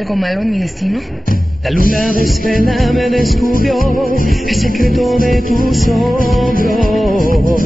algo malo en mi destino? La luna desvela me descubrió el secreto de tus hombros,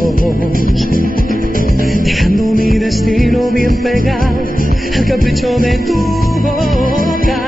dejando mi destino bien pegado al capricho de tu boca.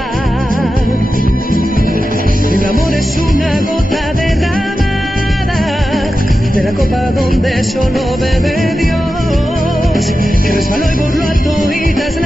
El amor es una gota derramada de la copa donde solo bebe Dios, que resbaló y burló a las estrellas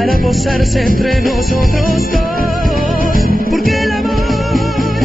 para posarse entre nosotros dos. Porque el amor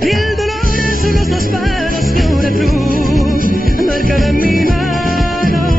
y el dolor son los dos palos de una cruz marcada en mi mano.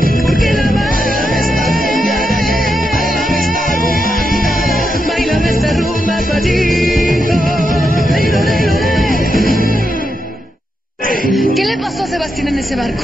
¿Qué le pasó a Sebastián en ese barco?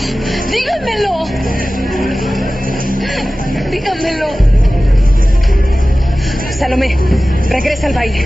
Díganmelo. Díganmelo. Salomé, regresa al baile.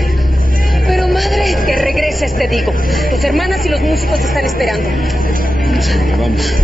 Pero madre, Que regreses, te digo. Tus hermanas y los músicos te están esperando. Vamos.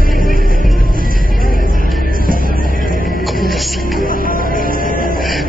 ¿Cómo lo supo?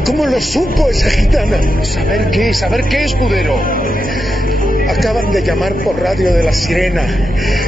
¿Cómo lo supo esa gitana? ¿Saber qué? ¿Saber qué, escudero? Acaban de llamar por radio de la sirena.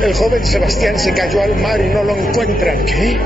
El joven Sebastián se cayó al mar y no lo encuentran. ¿Qué?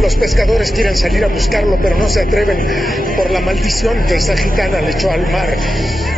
Los pescadores quieren salir a buscarlo, pero no se atreven por la maldición que esa gitana le echó al mar.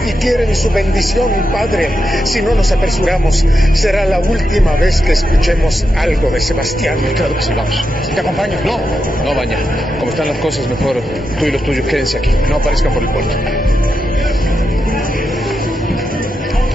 Y quieren su bendición, padre. Si no nos apresuramos, será la última vez que escuchemos algo de Sebastián. Claro que sí, vamos. ¿Te acompaño? No, no, Baña. Como están las cosas, mejor tú y los tuyos quédense aquí. No aparezcan por el puerto.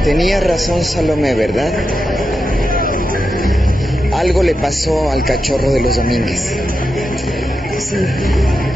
Tenía razón Salomé, ¿verdad? Algo le pasó al cachorro de los Domínguez. Sí,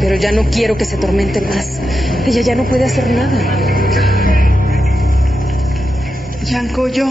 pero ya no quiero que se tormente más. Ella ya no puede hacer nada. Yanko, yo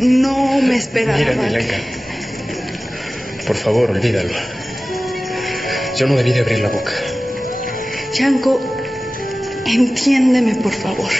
no me esperaba. Mira, Milenka. Por favor, olvídalo. Yo no debí de abrir la boca. Yanko, entiéndeme, por favor.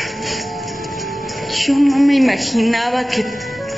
Yo no me imaginaba que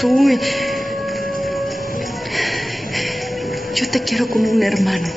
tú... Yo te quiero como un hermano.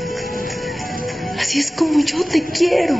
Así es como yo te quiero.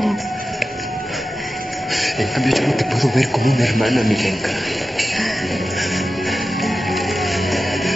En cambio, yo no te puedo ver como una hermana, Milenka.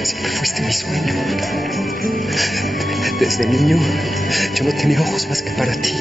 Siempre fuiste mi sueño. Desde niño, yo no tenía ojos más que para ti.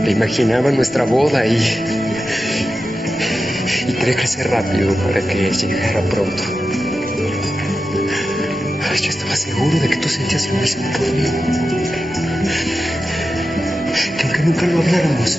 Me imaginaba nuestra boda y. quería crecer rápido para que llegara pronto. Yo estaba seguro de que tú sentías lo mismo por mí. Que aunque nunca lo habláramos,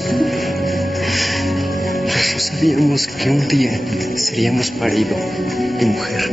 los dos sabíamos que un día seríamos marido y mujer.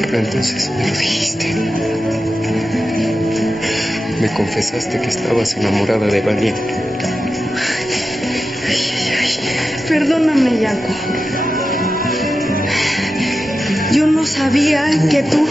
Pero entonces me lo dijiste. Me confesaste que estabas enamorada de Vania. Yo no sabía que tú...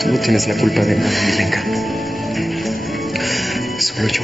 Tú no tienes la culpa de nada, Milenka. Solo yo.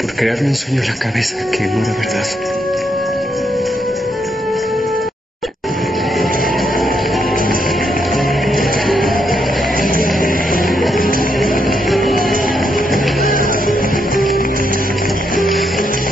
Por crearme un sueño en la cabeza que no era verdad.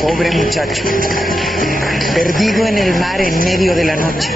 Pobre muchacho. En medio de la noche.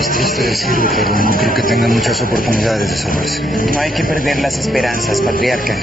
Es triste decirlo, pero no creo que tenga muchas oportunidades de salvarse. No hay que perder las esperanzas, patriarca.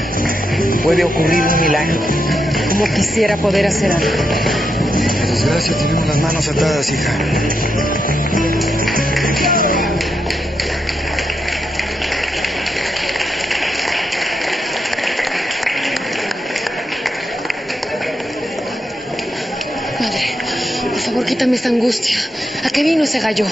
Puede ocurrir un milagro. Como quisiera poder hacer algo. Por desgracia, tenemos las manos atadas, hija. Quítame esta angustia. ¿A qué vino ese gallo?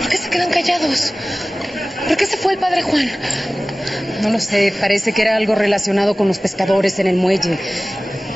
¿Por qué se quedan callados? ¿Por qué se fue el padre Juan? No lo sé, parece que era algo relacionado con los pescadores en el muelle.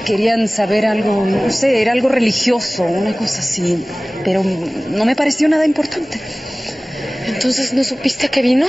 Querían saber algo, no sé, era algo religioso, una cosa así. Pero no me pareció nada importante. Entonces, ¿no supiste a qué vino?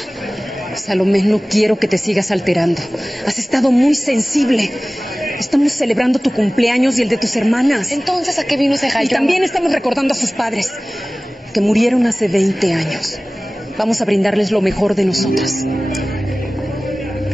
Salomé, no quiero que te sigas alterando. Has estado muy sensible. Estamos celebrando tu cumpleaños y el de tus hermanas. Entonces, ¿a qué vino ese gallo? Y también estamos recordando a sus padres, que murieron hace 20 años. Vamos a brindarles lo mejor de nosotras.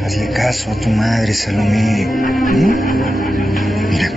Hazle caso a tu madre, Salomé. ¿Mm? Mira,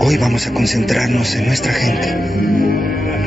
hoy vamos a concentrarnos en nuestra gente.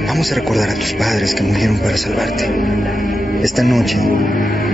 Vamos a recordar a tus padres que murieron para salvarte. Esta noche,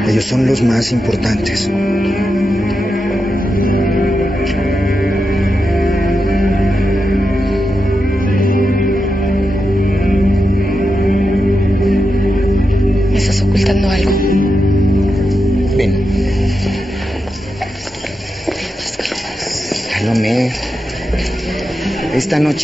ellos son los más importantes.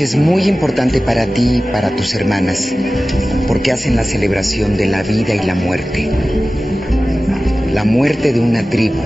Es muy importante para ti y para tus hermanas, porque hacen la celebración de la vida y la muerte. La muerte de una tribu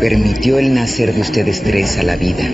permitió el nacer de ustedes tres a la vida.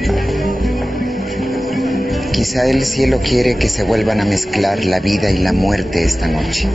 Quizá el cielo quiere que se vuelvan a mezclar la vida y la muerte esta noche.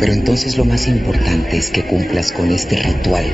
Pero entonces lo más importante es que cumplas con este ritual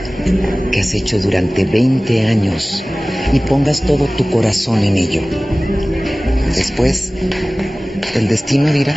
que has hecho durante 20 años y pongas todo tu corazón en ello. Después, el destino dirá.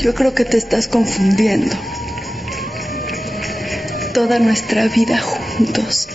Yo creo que te estás confundiendo. Toda nuestra vida juntos.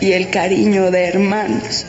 Y el cariño de hermanos.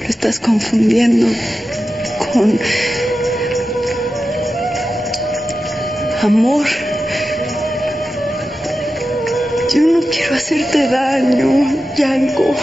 Lo estás confundiendo con amor. Yo no quiero hacerte daño, Yanko.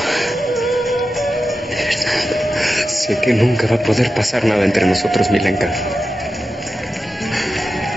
Sé que nunca va a poder pasar nada entre nosotros, Milenka.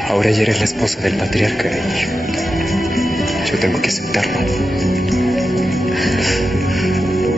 Ahora ya eres la esposa del patriarca y yo tengo que aceptarlo.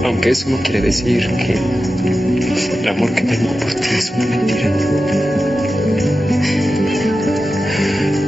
Aunque eso no quiere decir que el amor que tengo por ti es una mentira.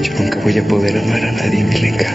Yo nunca voy a poder amar a nadie, Milenka.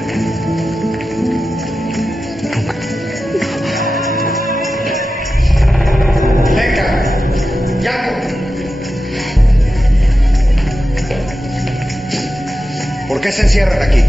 Qué se encierran aquí?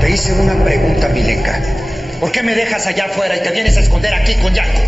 Te hice una pregunta, Milenka. ¿Por qué me dejas allá afuera y te vienes a esconder aquí con Yaco?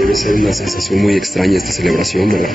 Debe ser una sensación muy extraña esta celebración, ¿verdad?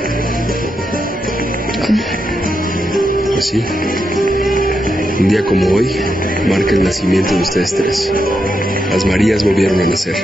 Pues sí. Un día como hoy marca el nacimiento de ustedes tres. Las Marías volvieron a nacer.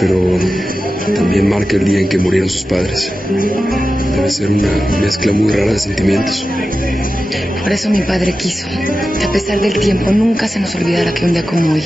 Pero también marca el día en que murieron sus padres. Debe ser una mezcla muy rara de sentimientos. Por eso mi padre quiso. que A pesar del tiempo, nunca se nos olvidara que un día como hoy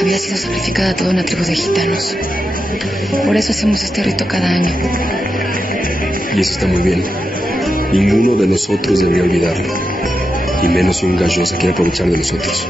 había sido sacrificada toda una tribu de gitanos. Por eso hacemos este rito cada año. Y eso está muy bien. Ninguno de nosotros debería olvidarlo. Y menos un gallo se quiere aprovechar de nosotros.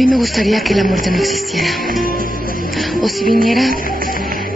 Mí me gustaría que la muerte no existiera. O si viniera,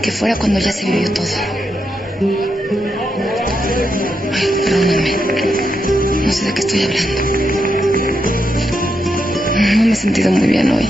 que fuera cuando ya se vivió todo. Ay, perdóname. No sé de qué estoy hablando. No me he sentido muy bien hoy.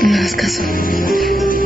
No me hagas caso.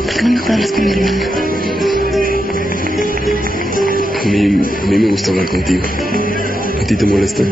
¿Por qué no mejor hablas con mi hermana? A mí, a mí me gusta hablar contigo. ¿A ti te molesta?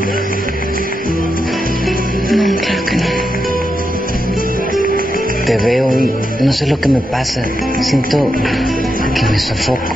Te veo y no sé lo que me pasa. Siento que me sofoco.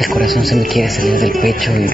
El corazón se me quiere salir del pecho y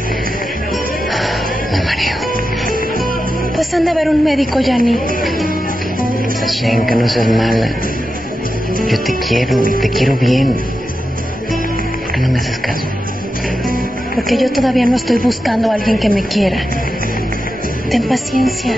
me mareo. Pues anda a ver un médico, Yanni. Sashenka, no seas mala. Yo te quiero y te quiero bien. ¿Por qué no me haces caso? Porque yo todavía no estoy buscando a alguien que me quiera. Ten paciencia.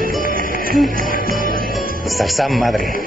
Sarsam, madre.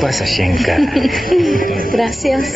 Qué guapa Sashenka. Gracias.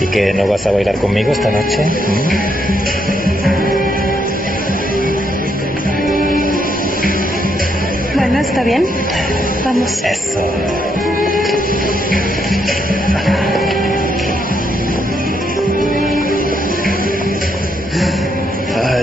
¿Y que no vas a bailar conmigo esta noche? Bueno, está bien. Vamos. Eso.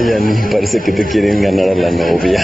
Sebastián, parece que te quieren ganar a la novia.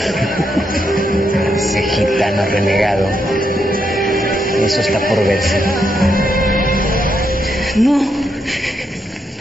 Ese gitano renegado. Eso está por verse. No.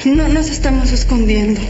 No nos estamos escondiendo.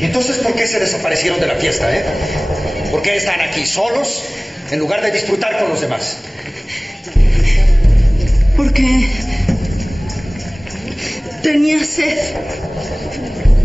¿Y entonces por qué se desaparecieron de la fiesta, eh? ¿Por qué están aquí solos en lugar de disfrutar con los demás? Porque tenía sed.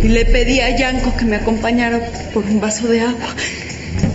Y le pedí a Yanko que me acompañara por un vaso de agua.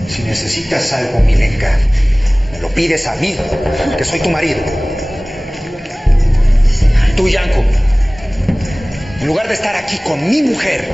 Si necesitas algo, Milenka, lo pides a mí, que soy tu marido. Tú, Yanko, en lugar de estar aquí con mi mujer,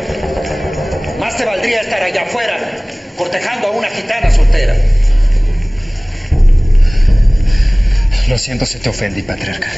más te valdría estar allá afuera, cortejando a una gitana soltera. Lo siento si te ofendí, patriarca.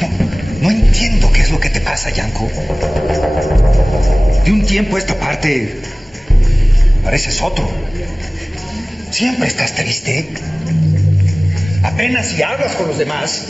No, no entiendo es lo que te pasa, Yanko. De un tiempo a esta parte, pareces otro. Siempre estás triste. Apenas si hablas con los demás.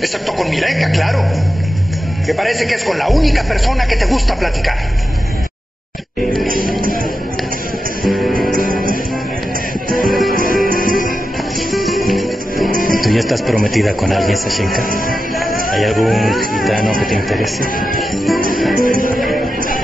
Excepto con Milenka, claro. Que parece que es con la única persona que te gusta platicar. ¿Tú ya estás prometida con alguien, Sashenka? ¿Hay algún gitano que te interese?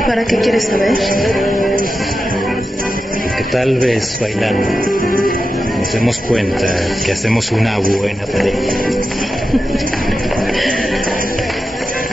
¿Para qué quieres saber? Que tal vez bailando nos demos cuenta que hacemos una buena pareja.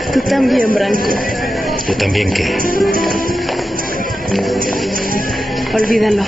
Tú también, Branco. Yo también qué. Olvídalo.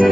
¿De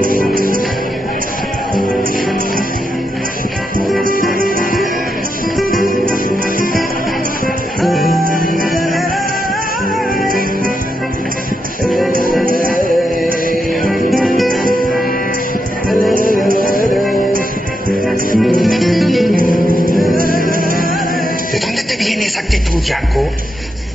dónde te viene esa actitud, Yanko?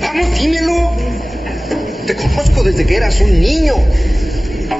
Vamos, dímelo. Te conozco desde que eras un niño.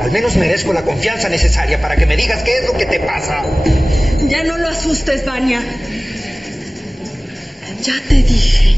Al menos merezco la confianza necesaria para que me digas qué es lo que te pasa. Ya no lo asustes, Vania. Ya te dije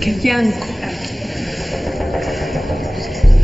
que Yanko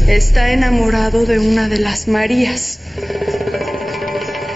está enamorado de una de las Marías.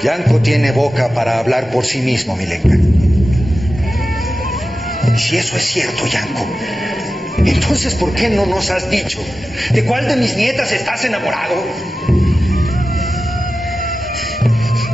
Yanko tiene boca para hablar por sí mismo, Milenka. Si eso es cierto, Yanko, entonces ¿por qué no nos has dicho de cuál de mis nietas estás enamorado?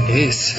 Es.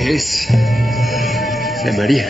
Es. De María.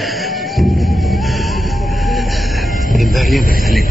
De María Magdalena.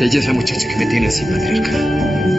Ella es la muchacha que me tiene así, patriarca.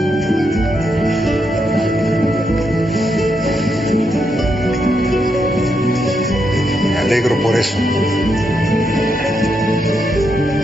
Alegro por eso.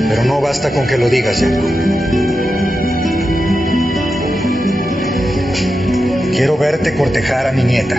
Pero no basta con que lo digas, Yanko. Quiero verte cortejar a mi nieta.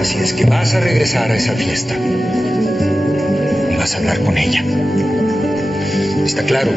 Así es que vas a regresar a esa fiesta. Y vas a hablar con ella. ¿Está claro?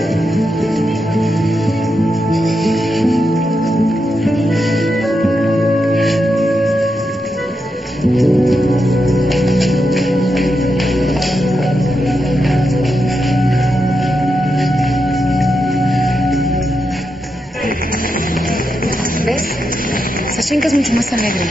Sashenka es mucho más alegre.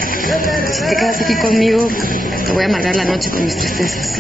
Si te quedas aquí conmigo, te voy a amargar la noche con mis tristezas.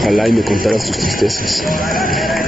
Ojalá y me contaras tus tristezas.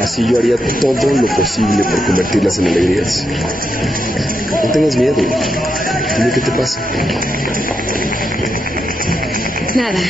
Así yo haría todo lo posible por convertirlas en alegrías. No tengas miedo. Dime qué te pasa. Nada.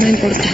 No importa.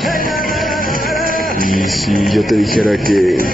Y si yo te dijera que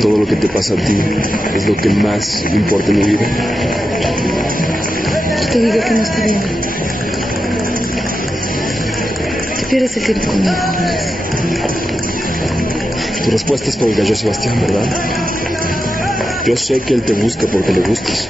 todo lo que te pasa a ti es lo que más importa en mi vida, te digo que no está bien. Que pierdes el tiempo conmigo. tu respuesta es por el gallo Sebastián, ¿verdad? Yo sé que él te busca porque le gustas.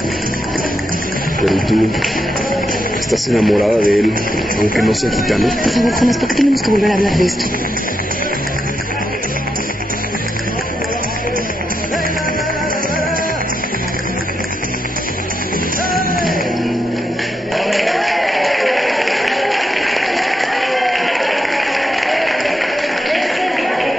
Pero ¿y tú? ¿Qué ¿Estás enamorada de él, aunque no sea gitano? Por favor, Jonas, ¿por qué tenemos que volver a hablar de esto?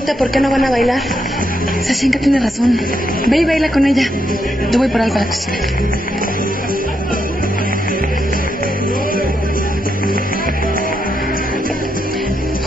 ¿Por qué no van a bailar? Sashenka tiene razón. Ve y baila con ella. Yo voy por algo a la cocina.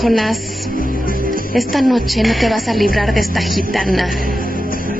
Jonás, esta noche no te vas a librar de esta gitana.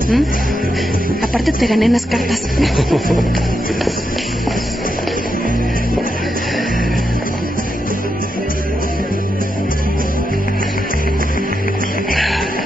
¿Mm? Aparte te gané las cartas.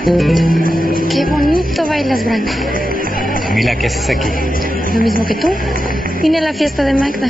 Qué bonito bailas, Branco. Camila, ¿qué haces aquí? Lo mismo que tú. Vine a la fiesta de Magda.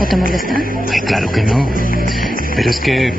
¿O te molesta? Ay, claro que no. Pero es que eh,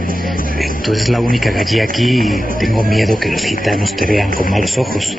tú eres la única gallí aquí y tengo miedo que los gitanos te vean con malos ojos.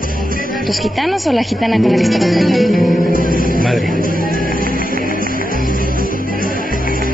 ¿Los gitanos o la gitana con la que estaba con Madre,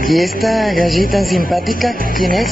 ¿Y esta gallí tan simpática? ¿Quién es?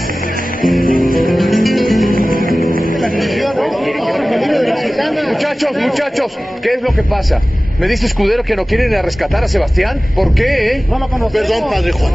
Muchachos, muchachos, ¿qué es lo que pasa? ¿Me dice Escudero que no quieren ir a rescatar a Sebastián? ¿Por qué, eh? Perdón, padre Juan,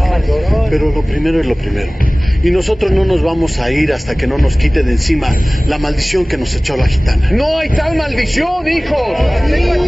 pero lo primero es lo primero. Y nosotros no nos vamos a ir hasta que no nos quite de encima la maldición que nos echó la gitana. No hay tal maldición, hijos.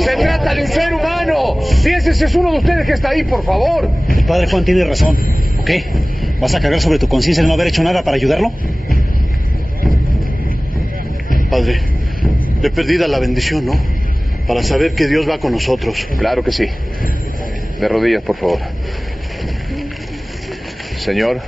Se trata de un ser humano. Si ese es uno de ustedes que está ahí, por favor. El padre Juan tiene razón. ¿O qué? ¿Vas a cargar sobre tu conciencia el no haber hecho nada para ayudarlo? Perdida la bendición, ¿no? Para saber que Dios va con nosotros. Claro que sí. De rodillas, por favor. Señor,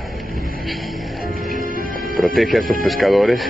protege a estos pescadores.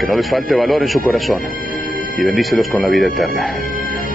Que no les falte valor en su corazón. Y bendícelos con la vida eterna.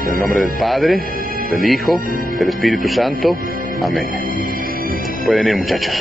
En el nombre del Padre, del Hijo, del Espíritu Santo. Amén. Pueden ir, muchachos.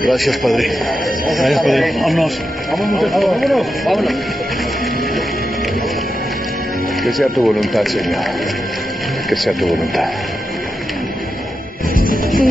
Gracias, Padre. Gracias, padre. Vámonos. Vamos, muchachos, vámonos. Vámonos. Que sea tu voluntad, Señor. Que sea tu voluntad.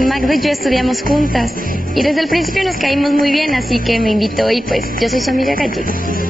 Magda y yo estudiamos juntas y desde el principio nos caímos muy bien, así que me invitó y pues yo soy su amiga Galli.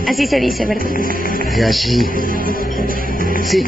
Así se dice, ¿verdad? Gashi. Sí,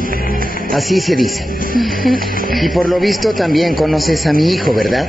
así se dice. Y por lo visto también conoces a mi hijo, ¿verdad?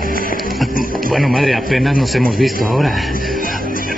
bueno, madre, apenas nos hemos visto ahora.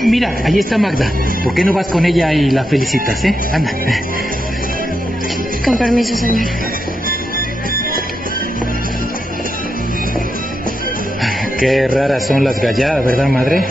Mira, ahí está Magda. ¿Por qué no vas con ella y la felicitas, eh? Anda. Con permiso, señor. Qué raras son las galladas, ¿verdad, madre?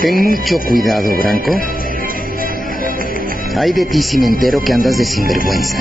Ten mucho cuidado, Branco. Hay de ti si me entero que andas de sinvergüenza.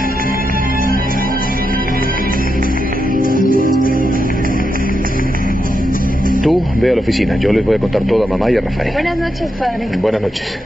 Ve a la oficina. Yo les voy a contar todo a mamá y a Rafael. Buenas noches, padre. Buenas noches.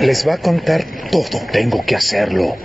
Les va a contar todo. Tengo que hacerlo.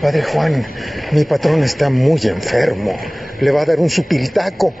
Padre Juan, mi patrón está muy enfermo. Le va a dar un supilitaco.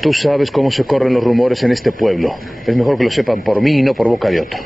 Tú sabes cómo se corren los rumores en este pueblo. Es mejor que lo sepan por mí y no por boca de otro.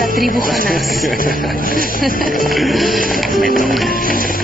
La tribu, Jonás. Me toca.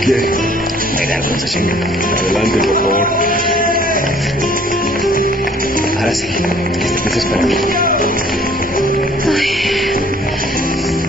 ¿Qué? Bailar con Sashenka. Adelante, por favor. Ahora sí, este piso es para mí.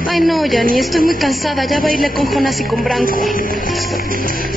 Ay, no, Yanni, estoy muy cansada. Ya bailé con Jonás y con Branco.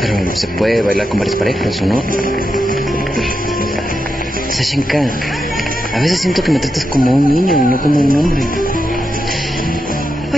Pero se puede bailar con varias parejas, ¿o no? Sashenka, a veces siento que me tratas como un niño y no como un hombre.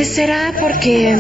Pues será porque.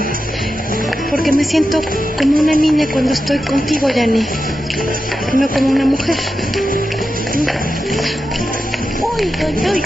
porque me siento como una niña cuando estoy contigo, Yani. No como una mujer. Uy, uy, uy.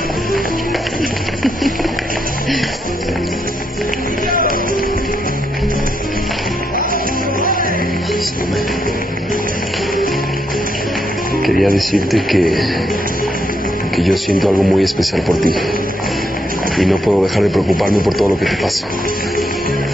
Quería decirte que, que yo siento algo muy especial por ti. Y no puedo dejar de preocuparme por todo lo que te pasa.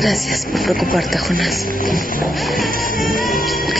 Gracias por preocuparte, Jonás.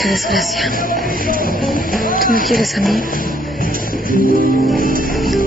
Qué desgracia. Tú me quieres a mí.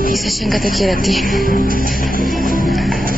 Y Sashenka te quiere a ti.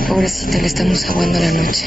Pobrecita, le estamos aguando la noche.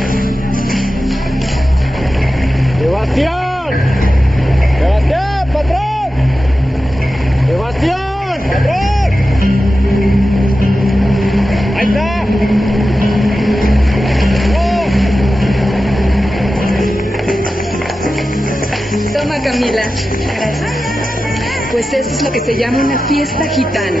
Pues eso es lo que se llama una fiesta gitana.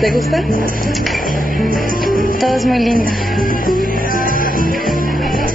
¿Te gusta? Todo es muy lindo.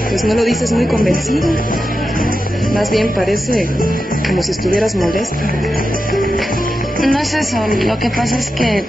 Pues no lo dices muy convencida. Más bien parece como si estuvieras molesta. No es eso, lo que pasa es que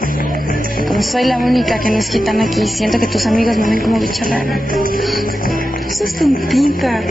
como soy la única que no es gitana aquí, siento que tus amigos me ven como bicho raro. Eso es tontita.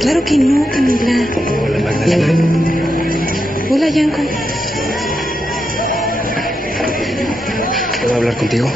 Claro que no, Camila. Hola, Yanko. ¿Puedo hablar contigo?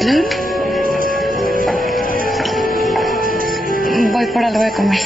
Claro. Voy por algo de comer.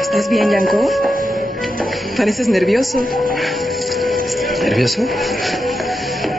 ¿Estás bien, Yanko? Pareces nervioso. ¿Nervioso?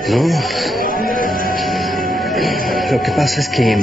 No. Lo que pasa es que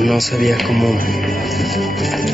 no sabía cómo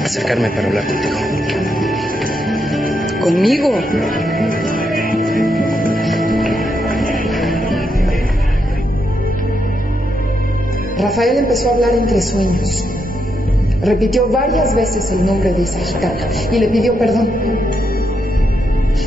acercarme para hablar contigo. ¿Conmigo? Rafael empezó a hablar entre sueños. Repitió varias veces el nombre de esa gitana y le pidió perdón.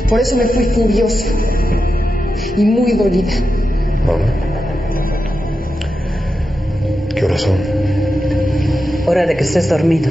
Por eso me fui furiosa y muy dolida. Mamá. ¿Qué horas son? Hora de que estés dormido.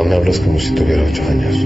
Mamá, me hablas como si tuviera ocho años.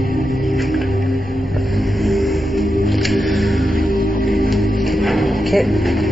¿Qué,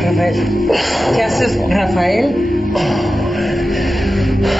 Rafael? ¿Qué haces, Rafael?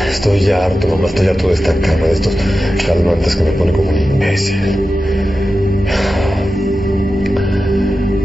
Estoy ya harto, mamá, estoy harto de esta cama, de estos calmantes que me pone como un imbécil.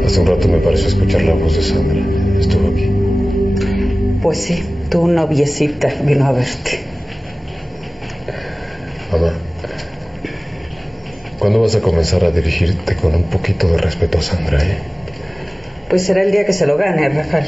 Hace un rato me pareció escuchar la voz de Sandra. Estuvo aquí. Pues sí, tu noviecita vino a verte. Mamá, ¿cuándo vas a comenzar a dirigirte con un poquito de respeto a Sandra, eh? Pues será el día que se lo gane, Rafael.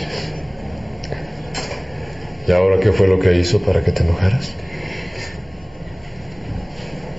¿Y ahora qué fue lo que hizo para que te enojaras?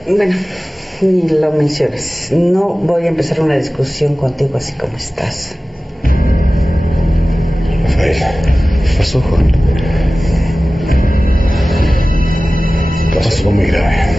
Bueno, ni lo menciones. No voy a empezar una discusión contigo así como estás. Rafael, ¿qué pasó, Juan? Pasó algo muy grave.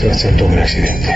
Sebastián tuvo un accidente.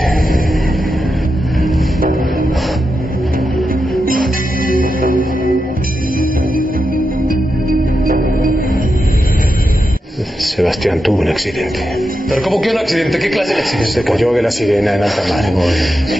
Sebastián tuvo un accidente. ¿Pero cómo que un accidente? ¿Qué clase de accidente? Se cayó de la sirena en alta mar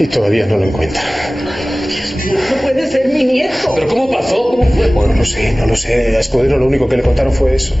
y todavía no lo encuentra. No puede ser mi nieto. Bueno, no sé, no lo sé. A Escudero lo único que le contaron fue eso.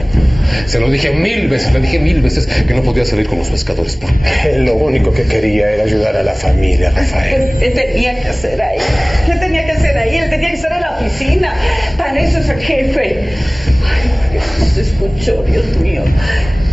Se lo dije mil veces, le dije mil veces que no podía salir con los pescadores. ¿Por lo único que quería era ayudar a la familia, Rafael. ¿Qué tenía que hacer ahí? ¿Qué tenía que hacer ahí? Él tenía que estar en la oficina. Para eso es el jefe. Ay, se escuchó, Dios mío.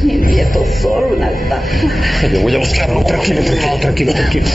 Mi nieto solo, un altar. Yo voy a buscarlo. Tranquilo, tranquilo, tranquilo, tranquilo.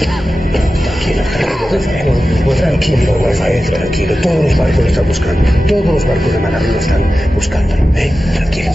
Tranquilo, tranquilo. Tranquilo, Rafael, tranquilo. Todos los barcos lo están buscando. Todos los barcos de Manabí lo están buscando. ¿eh? Tranquilo,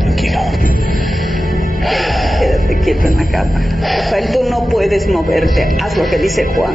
tranquilo. Quédate quieto en la cama. Rafael, tú no puedes moverte. Haz lo que dice Juan.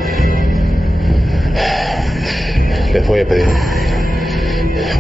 Les voy a pedir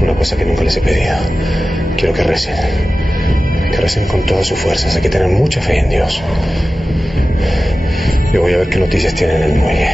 una cosa que nunca les he pedido. Quiero que recen que recen con todas sus fuerzas. Hay que tener mucha fe en Dios. Yo voy a ver qué noticias tienen en el muelle.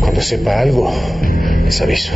Cuando sepa algo, les aviso.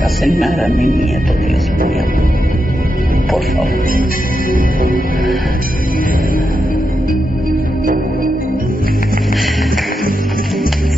No hacen nada a mi nieto, Dios mío. Por favor.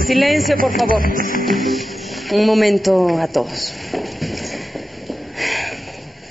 Silencio, por favor. Un momento a todos.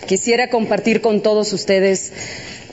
Quisiera compartir con todos ustedes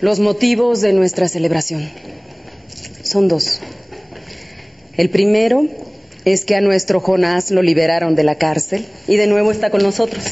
los motivos de nuestra celebración. Son dos. El primero es que a nuestro Jonás lo liberaron de la cárcel y de nuevo está con nosotros.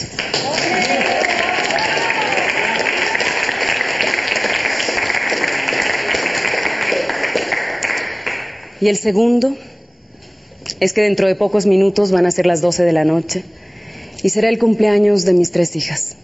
Y el segundo es que dentro de pocos minutos van a ser las 12 de la noche y será el cumpleaños de mis tres hijas,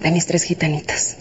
de mis tres gitanitas.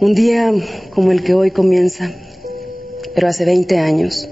Un día como el que hoy comienza, pero hace 20 años,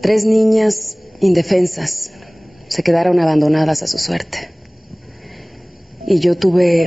tres niñas indefensas se quedaron abandonadas a su suerte. Y yo tuve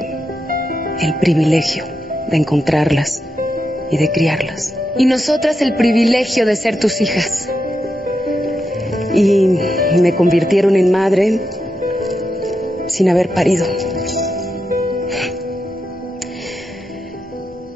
el privilegio de encontrarlas y de criarlas. Y nosotras el privilegio de ser tus hijas. Y me convirtieron en madre sin haber parido.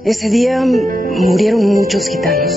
Ese día murieron muchos gitanos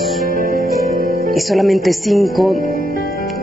y solamente cinco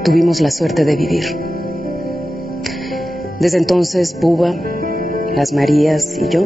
tuvimos la suerte de vivir. Desde entonces, Buba, las Marías y yo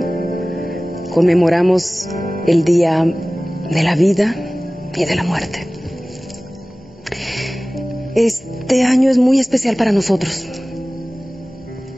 conmemoramos el Día de la Vida y de la Muerte. Este año es muy especial para nosotros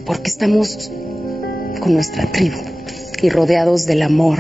porque estamos con nuestra tribu y rodeados del amor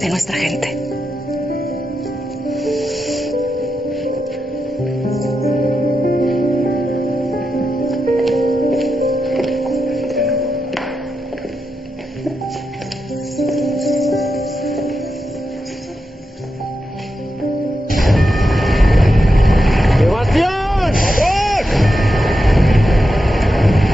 de nuestra gente.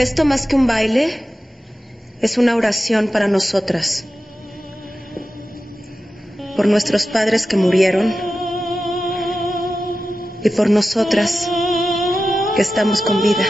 Esto más que un baile es una oración para nosotras, por nuestros padres que murieron y por nosotras que estamos con vida.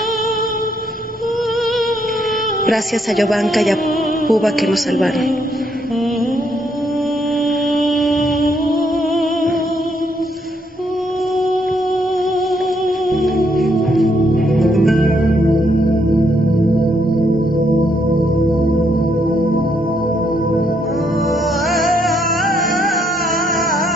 Gracias a Yovanka y a Puba que nos salvaron.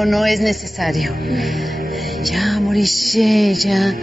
No, no es necesario. Ya, Moriche, ya.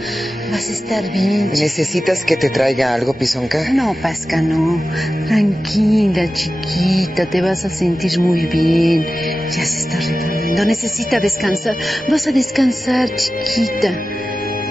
Vas a estar bien. ¿Necesitas que te traiga algo, Pisonca? No, Pasca, no. Tranquila, chiquita, te vas a sentir muy bien. Ya se está reparando. Necesita descansar. Vas a descansar, chiquita.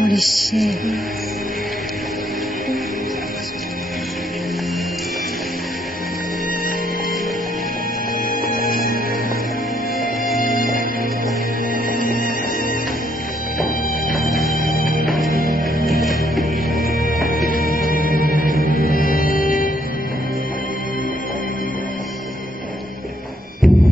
Moriche.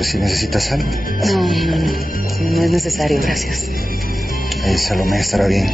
Por si necesitas algo? No, no, no. No es necesario, gracias. Eh, Salomé estará bien.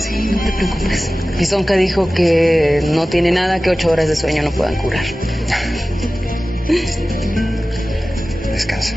Sí, no te preocupes. Pisonka dijo que no tiene nada que ocho horas de sueño no puedan curar. Descansa.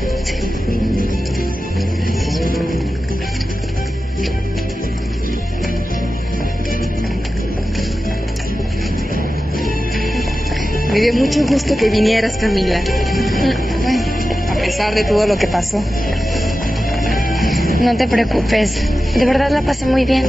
Me dio mucho gusto que vinieras, Camila. Bueno, a pesar de todo lo que pasó. No te preocupes. De verdad la pasé muy bien.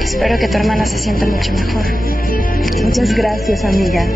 Espero que tu hermana se sienta mucho mejor. Muchas gracias, amiga.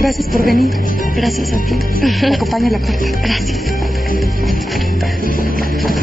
Gracias por venir. Gracias a ti. Acompaña a la puerta. Gracias.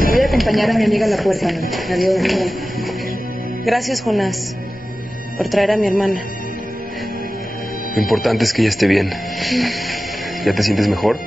Voy a acompañar a mi amiga a la puerta. Adiós. Gracias, Jonás, por traer a mi hermana. Lo importante es que ella esté bien. ¿Ya te sientes mejor?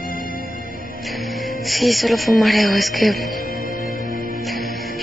Sí, solo fue un mareo. Es que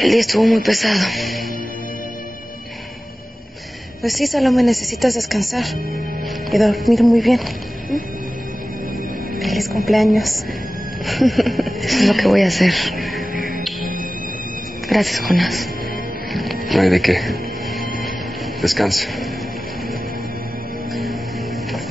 el día estuvo muy pesado. Pues sí, Salomé, necesitas descansar y dormir muy bien. Feliz cumpleaños. Eso es lo que voy a hacer. Gracias, Jonás. No hay de qué. Descansa.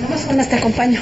Vamos, Jonás, te acompaño.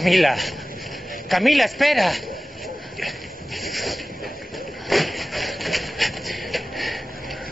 Camila. Camila, espera.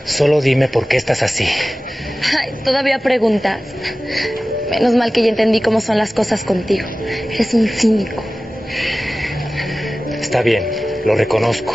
Solo dime por qué estás así. Ay, todavía preguntas. Menos mal que ya entendí cómo son las cosas contigo. Eres un cínico. Está bien, lo reconozco.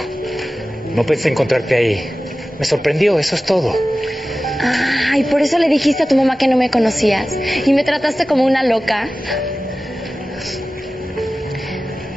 No pensé encontrarte ahí. Me sorprendió, eso es todo. Ay, por eso le dijiste a tu mamá que no me conocías. Y me trataste como una loca.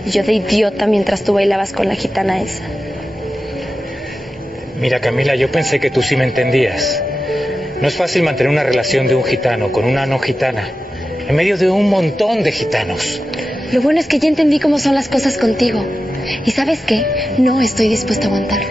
Yo de idiota mientras tú bailabas con la gitana esa. Mira, Camila, yo pensé que tú sí me entendías. No es fácil mantener una relación de un gitano con una no gitana, en medio de un montón de gitanos. Lo bueno es que ya entendí cómo son las cosas contigo. ¿Y sabes qué? No estoy dispuesta a aguantarlo.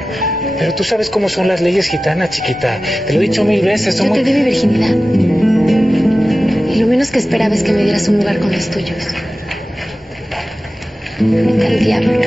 Pero tú sabes cómo son las leyes gitanas, chiquita. Te lo he dicho mil veces. Yo Somos... te di mi virginidad. Y lo menos que esperaba es que me dieras un lugar con los tuyos. Al diablo.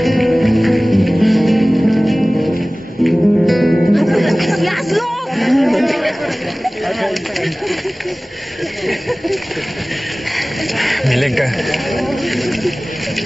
Milenka,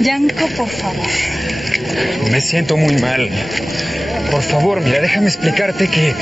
Yanko, por favor. me siento muy mal. Por favor, mira, déjame explicarte que,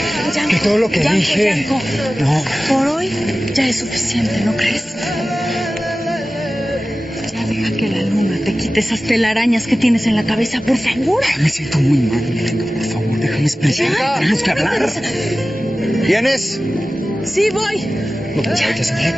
que todo lo que Yanko, dije... Yanko. No, Por hoy ya es suficiente, ¿no crees? Esas telarañas que tienes en la cabeza, por favor. me siento muy mal, Milenka, por favor, déjame explicar. Tenemos que hablar. ¿Vienes? Sí, voy. No vayas, ¿eh?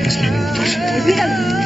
Unos minutos. Olvídalo.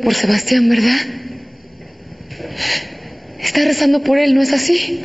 Por Sebastián, ¿verdad? Está rezando por él, ¿no es así?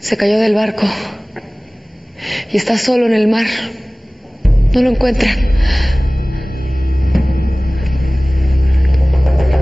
Se cayó del barco y está solo en el mar. No lo encuentran.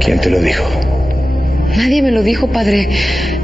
¿Quién te lo dijo? Nadie me lo dijo, padre.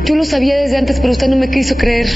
Yo lo sabía desde antes, pero usted no me quiso creer.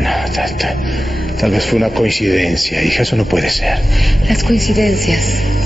No, tal, tal- vez fue una coincidencia, hija, eso no puede ser. Las coincidencias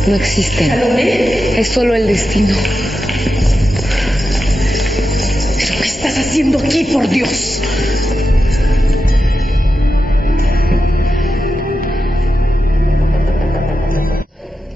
no existen. Es solo el destino. ¿Pero qué estás haciendo aquí, por Dios?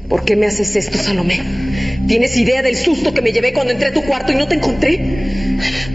¿Por qué me haces esto, Salomé? ¿Tienes idea del susto que me llevé cuando entré a tu cuarto y no te encontré?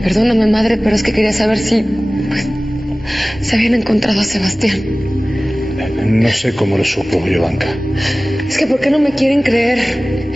Perdóname, madre, pero es que quería saber si se habían encontrado a Sebastián. No sé cómo lo supo, Giovanka. Es que ¿por qué no me quieren creer?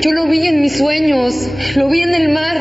Yo lo vi en mis sueños, lo vi en el mar.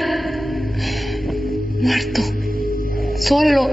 Muerto, solo.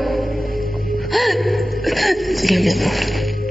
Ya, mi amor.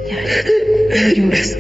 Ya, no llores.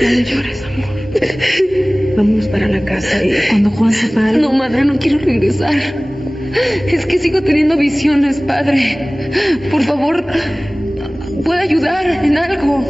Ya no llores, amor. Vamos para la casa y cuando Juan se pare... No, madre, no quiero regresar. Es que sigo teniendo visiones, padre. Por favor, puede ayudar en algo.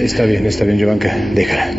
Está bien, está bien, Giovanka. Déjala.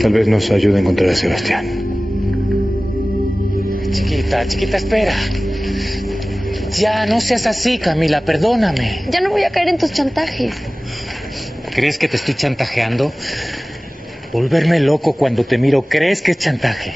Tal vez nos ayude a encontrar a Sebastián. Chiquita, chiquita, espera. Ya, no seas así, Camila, perdóname. Ya no voy a caer en tus chantajes. ¿Crees que te estoy chantajeando? Volverme loco cuando te miro, ¿crees que es chantaje?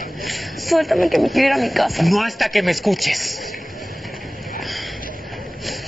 Suéltame que me quiero ir a mi casa. No hasta que me escuches.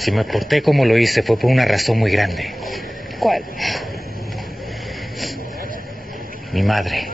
Si me porté como lo hice fue por una razón muy grande. ¿Cuál? Mi madre.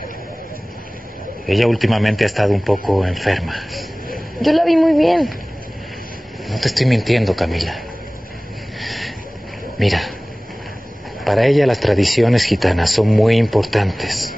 Ella últimamente ha estado un poco enferma. Yo la vi muy bien. No te estoy mintiendo, Camila. Mira, para ella las tradiciones gitanas son muy importantes.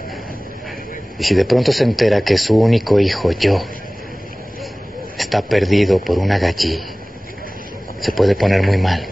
Y si de pronto se entera que su único hijo, yo, está perdido por una gallí, se puede poner muy mal.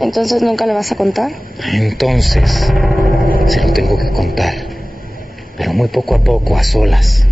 Entonces nunca le vas a contar. Entonces, se lo tengo que contar. Pero muy poco a poco, a solas.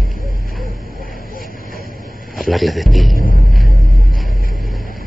Hablarle de ti.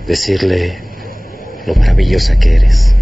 Decirle lo maravillosa que eres.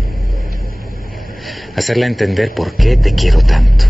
Hacerle entender por qué te quiero tanto.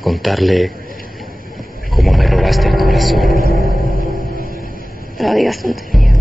Contarle cómo me robaste el corazón. No digas tonterías.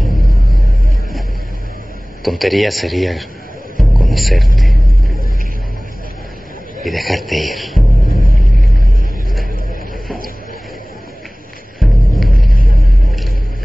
Tontería sería conocerte y dejarte ir.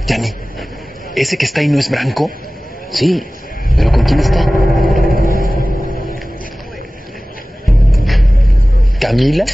Yani, ¿ese que está ahí no es Branco? Sí, pero ¿con quién está? ¿Camila?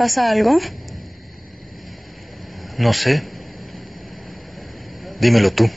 ¿Pasa algo? No sé. Dímelo tú.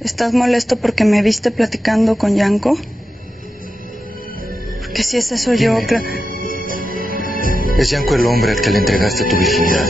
¿Estás molesto porque me viste platicando con Yanko? Porque si es eso yo, Dime. creo... Es Yanko el hombre al que le entregaste tu virginidad.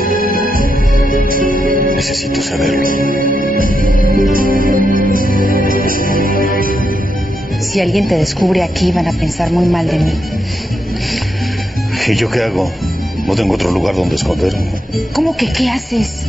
Necesito saberlo. Si alguien te descubre aquí, van a pensar muy mal de mí. ¿Y yo qué hago? No tengo otro lugar donde esconderme. ¿Cómo que qué haces?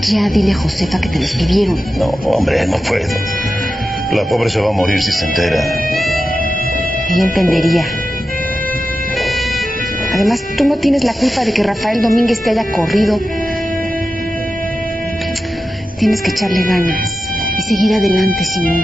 Ya dile a Josefa que te despidieron. No, hombre, no puedo. La pobre se va a morir si se entera. Ella entendería. Además, tú no tienes la culpa de que Rafael Domínguez te haya corrido. Tienes que echarle ganas y seguir adelante, Simón.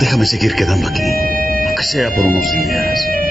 Déjame seguir quedando aquí, aunque sea por unos días.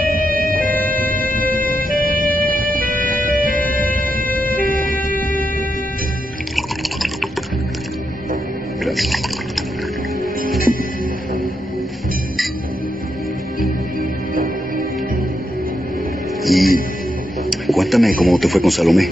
Fue con Salomé.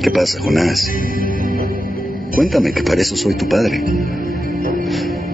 ¿Qué pasa, Jonás? Cuéntame, que para eso soy tu padre.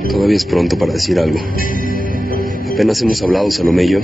Todavía es pronto para decir algo. Apenas hemos hablado, Salomé y yo.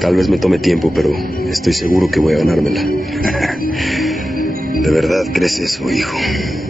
Tal vez me tome tiempo, pero estoy seguro que voy a ganármela. ¿De verdad crees eso, hijo?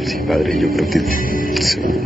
Sí, padre, yo creo que seguro.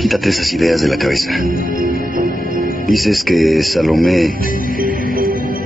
Quítate esas ideas de la cabeza. Dices que Salomé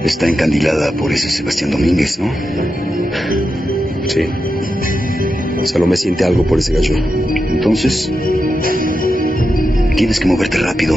está encandilada por ese Sebastián Domínguez, ¿no? Sí. Salomé siente algo por ese gallo. Entonces, tienes que moverte rápido.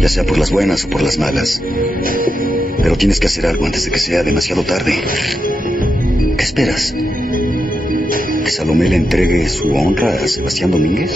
Ya sea por las buenas o por las malas. Pero tienes que hacer algo antes de que sea demasiado tarde. ¿Qué esperas? ¿Que Salomé le entregue su honra a Sebastián Domínguez?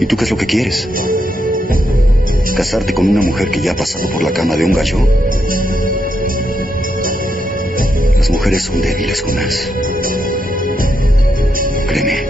¿Y tú qué es lo que quieres? Casarte con una mujer que ya ha pasado por la cama de un gallo? Las mujeres son débiles, Jonás. Créeme.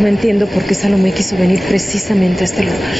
No entiendo por qué Salomé quiso venir precisamente a este lugar.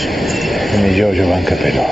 Ni yo, Giovanka, pero.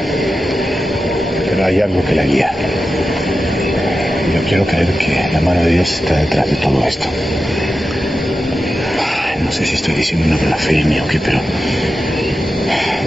Hay algo que la guía. Yo quiero creer que la mano de Dios está detrás de todo esto. No sé si estoy diciendo una blasfemia o qué, pero.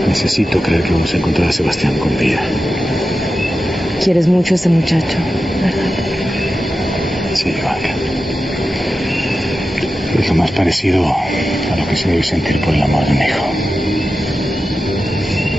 Necesito creer que vamos a encontrar a Sebastián con vida. Quieres mucho a este muchacho, ¿verdad? Sí, Giovanka. Es lo más parecido a lo que se debe sentir por el amor de un hijo.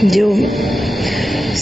Yo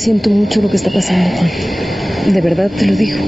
siento mucho lo que está pasando, Juan. De verdad te lo digo.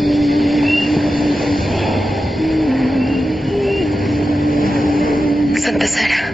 Santa Sara,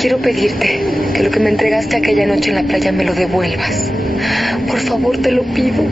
quiero pedirte que lo que me entregaste aquella noche en la playa me lo devuelvas. Por favor, te lo pido.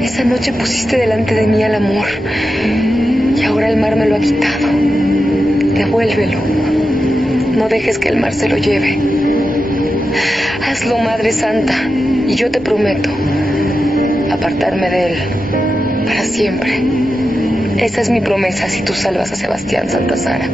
Esa noche pusiste delante de mí al amor y ahora el mar me lo ha quitado. Devuélvelo. No dejes que el mar se lo lleve. Madre Santa, y yo te prometo apartarme de él para siempre. Esa es mi promesa si tú salvas a Sebastián Santa Sara.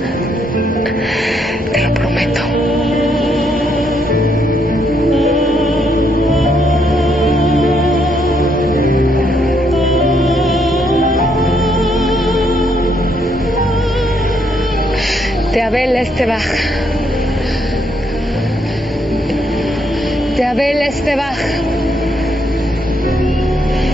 Te lo prometo. Te Abel Estebaj. Te Abel Estebaj.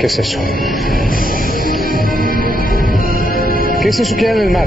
¿Qué es eso? ¿Qué es eso que hay en el mar?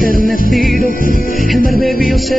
Enternecido, el mar bebió se